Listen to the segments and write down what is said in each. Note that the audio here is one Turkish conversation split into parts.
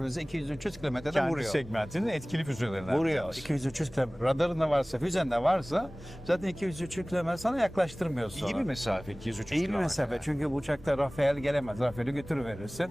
Füze 200-300 kilometrede Kendi vuruyor. segmentinin etkili füzelerinden. Vuruyor. 200-300 kilometre. Radarında varsa, füzende varsa zaten 200-300 kilometre sana yaklaştırmıyor sonra. İyi bir mesafe 200 İyi bir mesafe. Çünkü bu uçakta Rafael gelemez. Rafael'i götürüverirsin.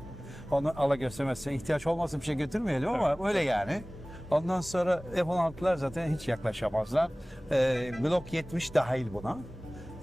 Onu ala göstermezsin. İhtiyaç olmasın bir şey götürmeyelim ama öyle yani. Ondan sonra F-16'lar zaten hiç yaklaşamazlar. Ee, Blok 70 dahil buna.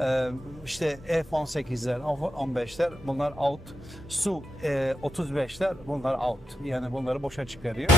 Ee, işte F-18'ler, F-15'ler bunlar out. Su e, 35'ler bunlar out. Yani bunları boşa çıkarıyor.